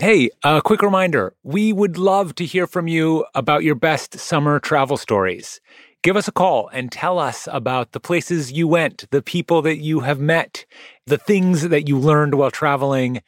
Hey, a quick reminder we would love to hear from you about your best summer travel stories. Give us a call and tell us about the places you went, the people that you have met, the things that you learned while traveling.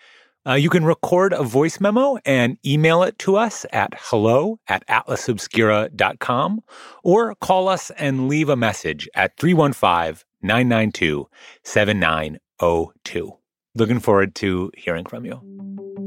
Uh, you can record a voice memo and email it to us at hello at atlasobscura.com or call us and leave a message at 315 992 7902. Looking forward to hearing from you.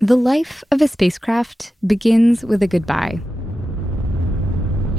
The life of a spacecraft begins with a goodbye.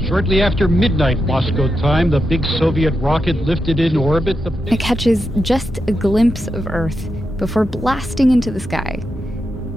Shortly after midnight Moscow time, the big Soviet rocket lifted in orbit. The It catches just a glimpse of Earth before blasting into the sky.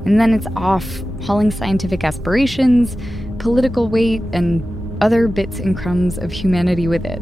And then it's off, hauling scientific aspirations, political weight, and other bits and crumbs of humanity with it.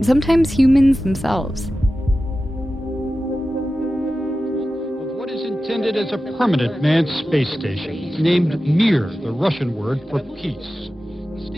Sometimes humans themselves. Intended as a permanent manned space station, named Mir, the Russian word for peace.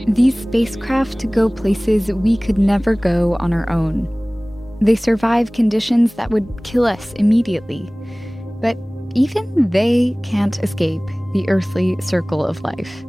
These spacecraft go places we could never go on our own. They survive conditions that would kill us immediately. But even they can't escape the earthly circle of life.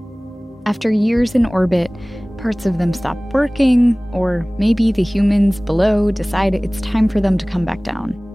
After years in orbit, parts of them stop working, or maybe the humans below decide it's time for them to come back down.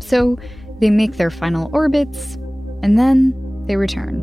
So they make their final orbits, and then they return,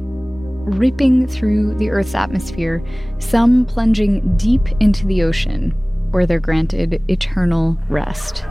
ripping through the Earth's atmosphere, some plunging deep into the ocean, where they're granted eternal rest.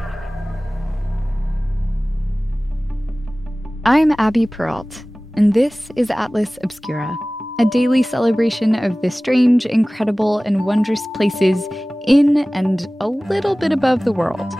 I'm Abby Peralt, and this is Atlas Obscura, a daily celebration of the strange, incredible, and wondrous places in and a little bit above the world.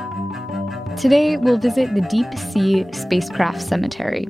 Today, we'll visit the Deep Sea Spacecraft Cemetery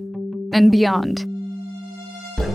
and beyond.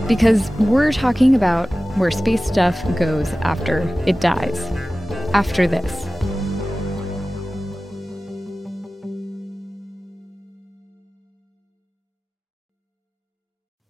Because we're talking about where space stuff goes after it dies. After this.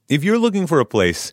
If you're looking for a place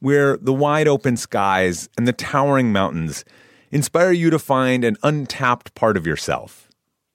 where the wide open skies and the towering mountains inspire you to find an untapped part of yourself,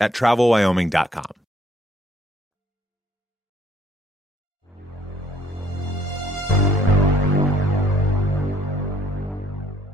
at travelwyoming.com.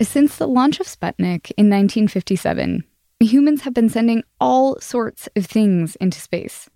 Since the launch of Sputnik in 1957, humans have been sending all sorts of things into space.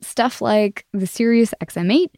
Stuff like the Sirius XM8,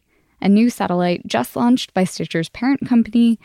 a new satellite just launched by Stitcher's parent company,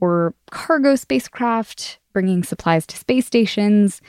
or cargo spacecraft bringing supplies to space stations,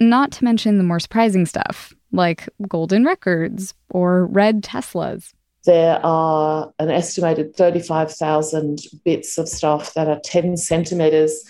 not to mention the more surprising stuff like golden records or red Teslas. There are an estimated 35,000 bits of stuff that are 10 centimetres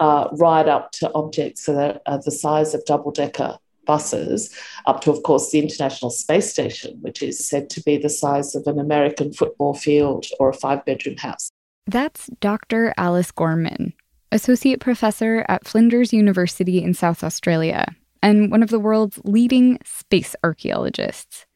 uh, right up to objects that are the size of double decker buses, up to, of course, the International Space Station, which is said to be the size of an American football field or a five bedroom house. That's Dr. Alice Gorman, Associate Professor at Flinders University in South Australia and one of the world's leading space archaeologists.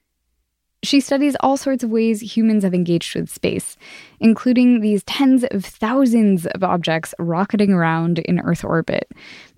She studies all sorts of ways humans have engaged with space, including these tens of thousands of objects rocketing around in Earth orbit.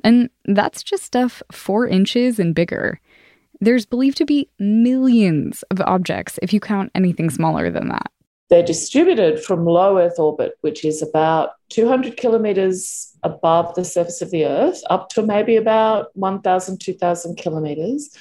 And that's just stuff four inches and bigger. There's believed to be millions of objects if you count anything smaller than that. They're distributed from low Earth orbit, which is about 200 kilometers above the surface of the Earth, up to maybe about 1,000, 2,000 kilometers.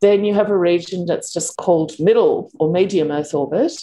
Then you have a region that's just called middle or medium Earth orbit.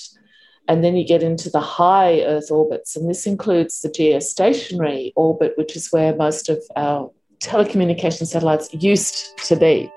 And then you get into the high Earth orbits. And this includes the geostationary orbit, which is where most of our telecommunication satellites used to be.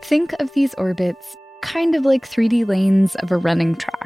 Think of these orbits kind of like 3D lanes of a running track.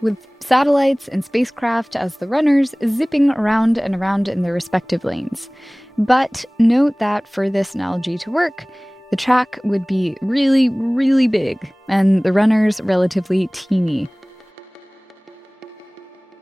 With satellites and spacecraft as the runners zipping around and around in their respective lanes. But note that for this analogy to work, The track would be really, really big, and the runners relatively teeny.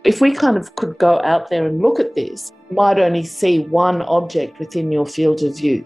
If we kind of could go out there and look at this, you might only see one object within your field of view.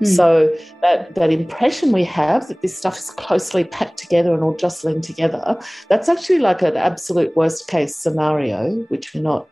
Mm. So that that impression we have that this stuff is closely packed together and all jostling together, that's actually like an absolute worst case scenario, which we're not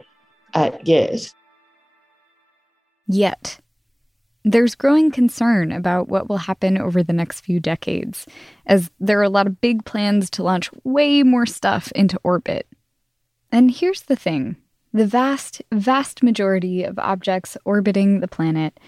at yet. Yet. There's growing concern about what will happen over the next few decades, as there are a lot of big plans to launch way more stuff into orbit. And here's the thing the vast, vast majority of objects orbiting the planet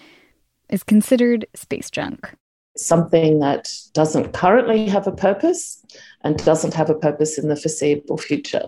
is considered space junk. Something that doesn't currently have a purpose and doesn't have a purpose in the foreseeable future.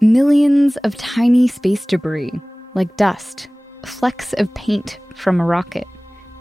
Millions of tiny space debris, like dust, flecks of paint from a rocket,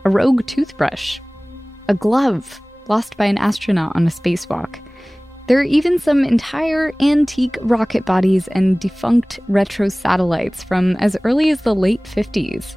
a rogue toothbrush, a glove lost by an astronaut on a spacewalk. There are even some entire antique rocket bodies and defunct retro satellites from as early as the late 50s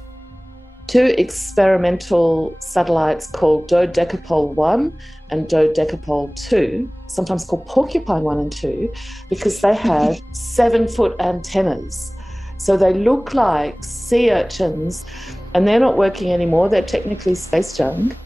two experimental satellites called Dodecapole 1 and Dodecapole 2, sometimes called Porcupine 1 and 2, because they have seven foot antennas. So they look like sea urchins, and they're not working anymore. They're technically space junk.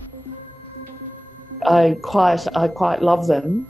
I quite, I quite love them.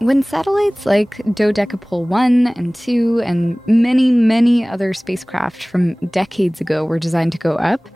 When satellites like Dodecapole 1 and 2 and many, many other spacecraft from decades ago were designed to go up,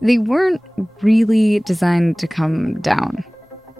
they weren't really designed to come down.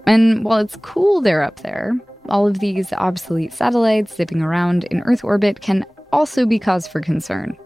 And while it's cool they're up there, all of these obsolete satellites zipping around in Earth orbit can also be cause for concern.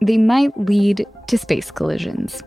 They might lead to space collisions.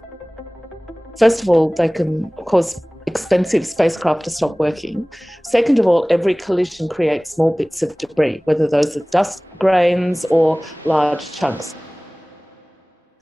First of all, they can cause expensive spacecraft to stop working. Second of all, every collision creates small bits of debris, whether those are dust grains or large chunks.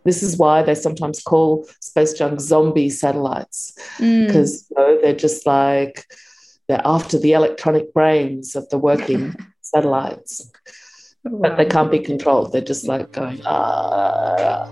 This is why they sometimes call space junk zombie satellites, because mm. you know, they're just like they're after the electronic brains of the working satellites. Wow. But they can't be controlled. They're just like going, ah.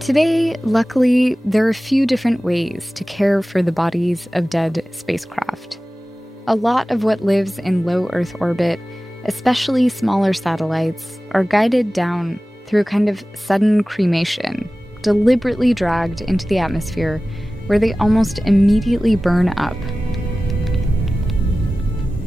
Today, luckily, there are a few different ways to care for the bodies of dead spacecraft. A lot of what lives in low Earth orbit, especially smaller satellites, are guided down through a kind of sudden cremation, deliberately dragged into the atmosphere, where they almost immediately burn up.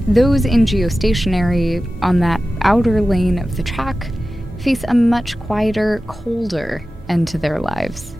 Those in geostationary, on that outer lane of the track, face a much quieter, colder end to their lives.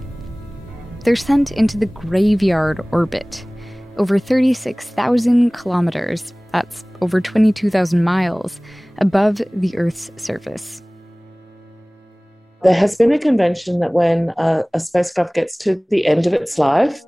They're sent into the graveyard orbit, over 36,000 kilometers, that's over 22,000 miles, above the Earth's surface. There has been a convention that when a, a spacecraft gets to the end of its life,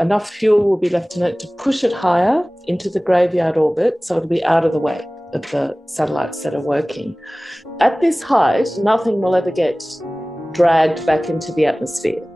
enough fuel will be left in it to push it higher into the graveyard orbit so it'll be out of the way of the satellites that are working. At this height, nothing will ever get dragged back into the atmosphere.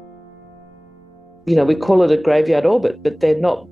You know, we call it a graveyard orbit, but they're not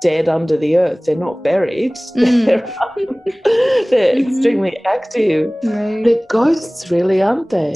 dead under the earth. They're not buried. Mm. They're, they're mm-hmm. extremely active. Right. They're ghosts, really, aren't they?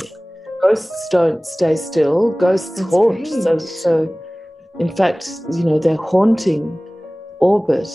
Ghosts don't stay still. Ghosts That's haunt. Great. So, so, in fact, you know, they're haunting orbit.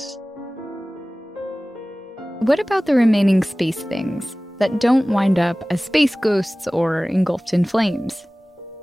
What about the remaining space things? That don't wind up as space ghosts or engulfed in flames.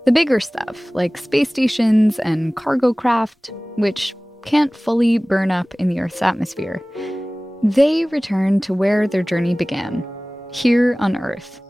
The bigger stuff, like space stations and cargo craft, which can't fully burn up in the Earth's atmosphere, they return to where their journey began, here on Earth.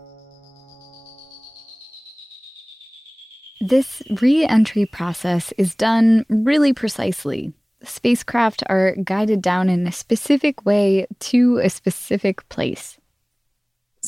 This re entry process is done really precisely. Spacecraft are guided down in a specific way to a specific place.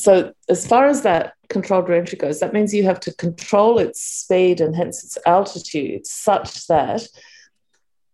So, as far as that controlled reentry goes, that means you have to control its speed and hence its altitude such that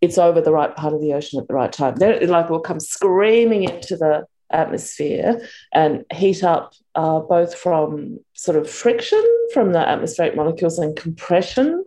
it's over the right part of the ocean at the right time. Then it like will come screaming into the atmosphere and heat up uh, both from sort of friction from the atmospheric molecules and compression,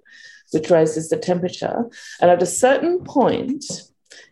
which raises the temperature. And at a certain point,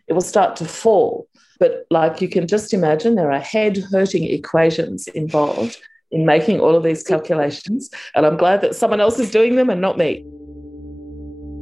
it will start to fall. But like you can just imagine, there are head hurting equations involved in making all of these calculations. And I'm glad that someone else is doing them and not me.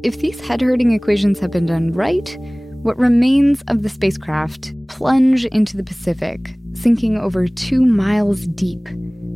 If these head hurting equations have been done right, what remains of the spacecraft plunge into the Pacific, sinking over two miles deep,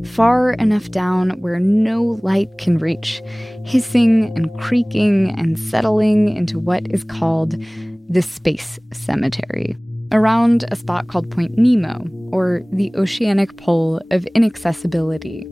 far enough down where no light can reach, hissing and creaking and settling into what is called the Space Cemetery, around a spot called Point Nemo, or the oceanic pole of inaccessibility.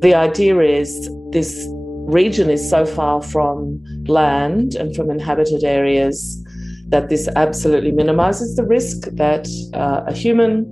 The idea is this region is so far from land and from inhabited areas that this absolutely minimizes the risk that uh, a human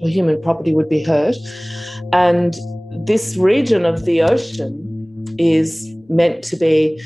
or human property would be hurt. And this region of the ocean is meant to be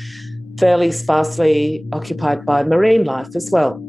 fairly sparsely occupied by marine life as well.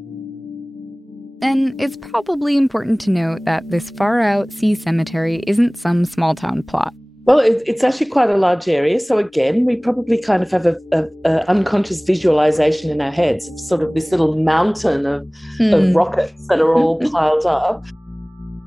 And it's probably important to note that this far out sea cemetery isn't some small town plot. Well, it, it's actually quite a large area. So again, we probably kind of have a, a, a, unconscious visualization in our heads of sort of this little mountain of, of hmm. rockets that are all piled up.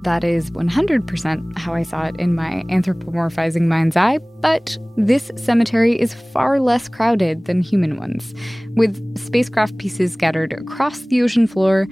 That is 100% how I saw it in my anthropomorphizing mind's eye, but this cemetery is far less crowded than human ones, with spacecraft pieces scattered across the ocean floor,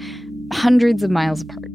hundreds of miles apart.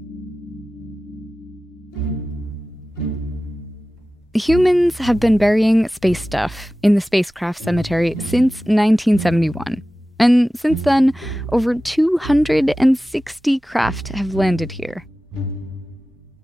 Humans have been burying space stuff in the spacecraft cemetery since 1971. And since then, over 260 craft have landed here.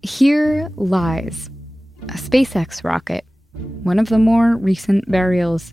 Here lies a SpaceX rocket, one of the more recent burials.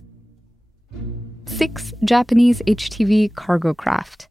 Six Japanese HTV cargo craft,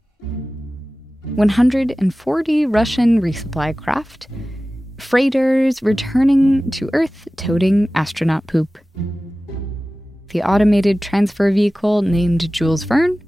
140 Russian resupply craft, freighters returning to Earth toting astronaut poop. The automated transfer vehicle named Jules Verne,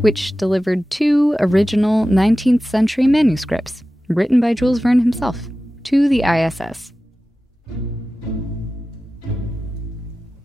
which delivered two original 19th century manuscripts written by Jules Verne himself to the ISS.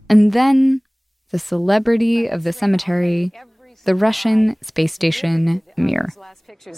And then the celebrity of the cemetery the Russian space station Mir.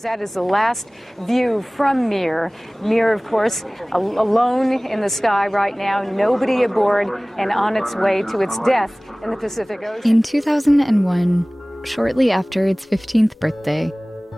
That is the last view from Mir. Mir, of course, alone in the sky right now, nobody aboard, and on its way to its death in the Pacific Ocean. In 2001, shortly after its 15th birthday,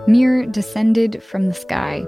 Mir descended from the sky,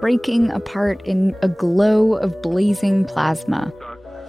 breaking apart in a glow of blazing plasma.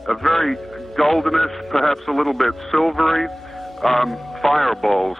A very goldenish, perhaps a little bit silvery um, fireballs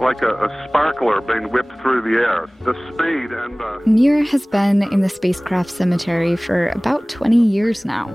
like a, a, sparkler being whipped through the air. The speed and uh, the. Mir has been in the spacecraft cemetery for about 20 years now.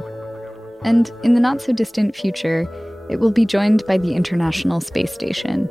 And in the not so distant future, it will be joined by the International Space Station.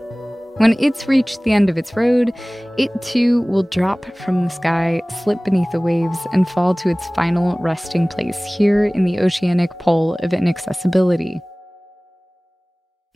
When it's reached the end of its road, it too will drop from the sky, slip beneath the waves, and fall to its final resting place here in the oceanic pole of inaccessibility.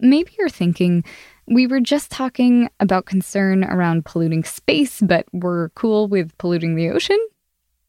Maybe you're thinking, we were just talking about concern around polluting space, but we're cool with polluting the ocean?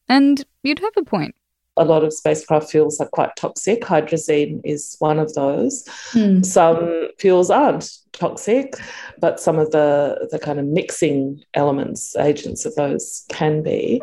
And you'd have a point. A lot of spacecraft fuels are quite toxic. Hydrazine is one of those. Hmm. Some fuels aren't toxic, but some of the, the kind of mixing elements, agents of those can be.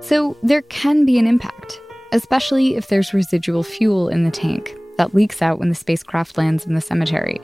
So there can be an impact, especially if there's residual fuel in the tank that leaks out when the spacecraft lands in the cemetery.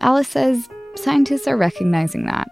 Alice says scientists are recognizing that.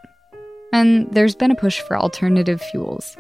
And there's been a push for alternative fuels,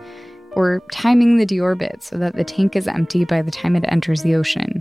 or timing the deorbit so that the tank is empty by the time it enters the ocean.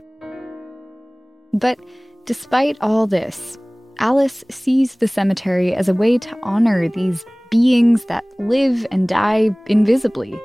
But despite all this, Alice sees the cemetery as a way to honor these beings that live and die invisibly,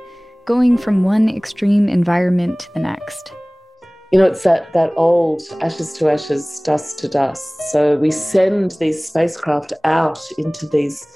going from one extreme environment to the next you know, it's that, that old ashes to ashes, dust to dust. So we send these spacecraft out into these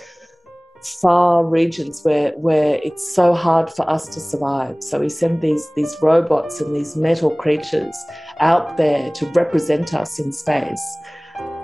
far regions where where it's so hard for us to survive. So we send these these robots and these metal creatures out there to represent us in space.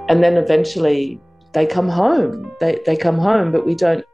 And then eventually they come home. They they come home, but we don't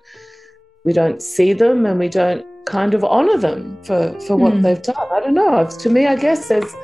we don't see them and we don't kind of honor them for, for what mm. they've done. I don't know. To me, I guess there's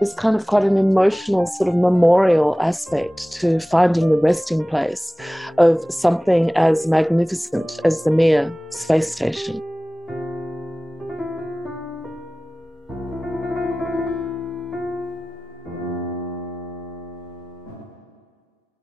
there's kind of quite an emotional sort of memorial aspect to finding the resting place of something as magnificent as the Mir space station.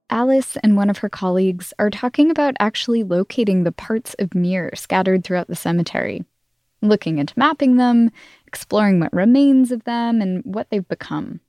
Alice and one of her colleagues are talking about actually locating the parts of Mir scattered throughout the cemetery, looking into mapping them, exploring what remains of them, and what they've become.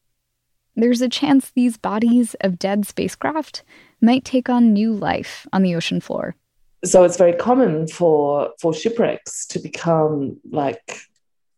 There's a chance these bodies of dead spacecraft might take on new life on the ocean floor. So it's very common for for shipwrecks to become like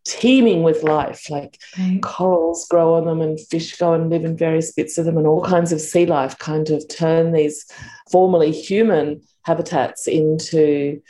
teeming with life. Like right. corals grow on them and fish go and live in various bits of them, and all kinds of sea life kind of turn these formerly human habitats into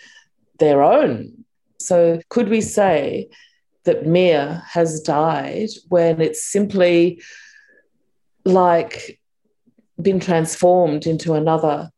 their own. So, could we say that Mir has died when it's simply like been transformed into another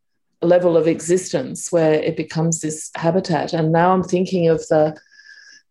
level of existence where it becomes this habitat? And now I'm thinking of the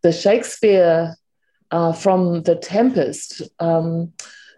the Shakespeare uh, from The Tempest. Um,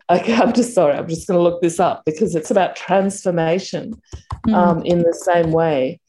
okay, I'm just sorry, I'm just going to look this up because it's about transformation mm. um, in the same way,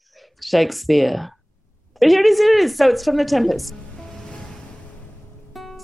Shakespeare. But here it is, here it is. So it's from The Tempest.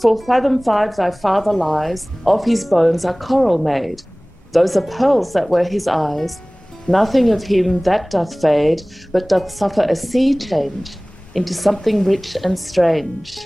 For fathom five thy father lies, of his bones are coral made. Those are pearls that were his eyes. Nothing of him that doth fade, but doth suffer a sea change into something rich and strange.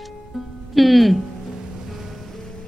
Hmm.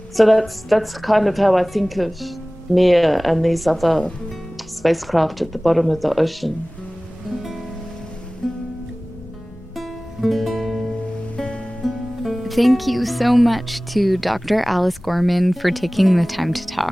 So that's that's kind of how I think of Mir and these other spacecraft at the bottom of the ocean. Thank you so much to Dr. Alice Gorman for taking the time to talk.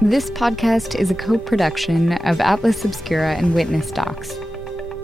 This podcast is a co production of Atlas Obscura and Witness Docs.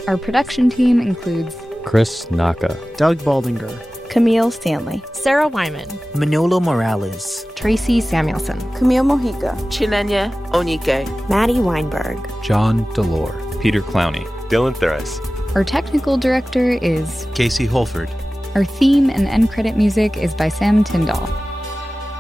Our production team includes Chris Naka, Doug Baldinger, Camille Stanley, Sarah Wyman, Manolo Morales, Tracy Samuelson, Camille Mojica, Chinenye Onike, Maddie Weinberg, John Delore, Peter Clowney, Dylan Thuras. Our technical director is Casey Holford. Our theme and end credit music is by Sam Tyndall.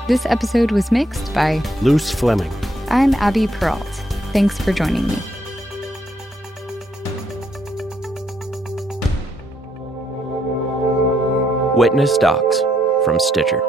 This episode was mixed by Luce Fleming. I'm Abby Peralt. Thanks for joining me. Witness Docs from Stitcher.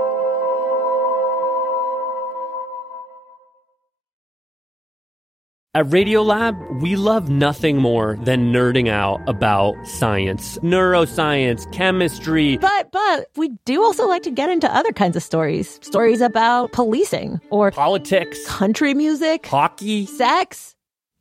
At Radiolab, we love nothing more than nerding out about science, neuroscience, chemistry. But but we do also like to get into other kinds of stories. Stories about policing or politics, country music, hockey, sex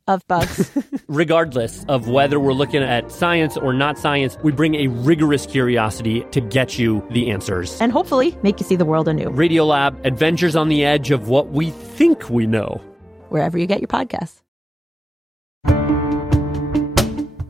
of bugs. Regardless of whether we're looking at science or not science, we bring a rigorous curiosity to get you the answers. And hopefully make you see the world anew. Radiolab, adventures on the edge of what we think we know. Wherever you get your podcasts.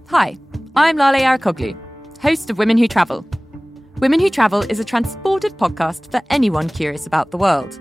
Hi, I'm Lale Arikoglu, host of Women Who Travel. Women Who Travel is a transported podcast for anyone curious about the world.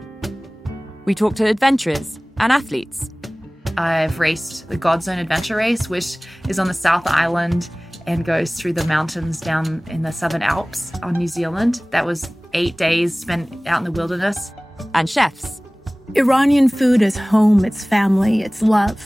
We talk to adventurers and athletes. I've raced the Godzone Adventure Race, which is on the South Island and goes through the mountains down in the Southern Alps on New Zealand. That was eight days spent out in the wilderness. And chefs. Iranian food is home, it's family, it's love.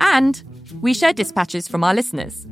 And we share dispatches from our listeners.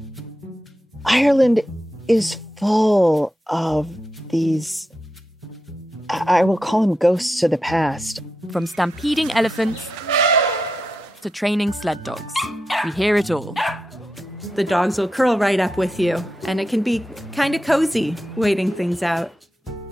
Ireland is full of these, I will call them ghosts of the past. From stampeding elephants to training sled dogs, we hear it all. The dogs will curl right up with you, and it can be kind of cozy waiting things out.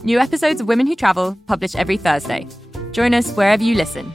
New episodes of Women Who Travel publish every Thursday. Join us wherever you listen.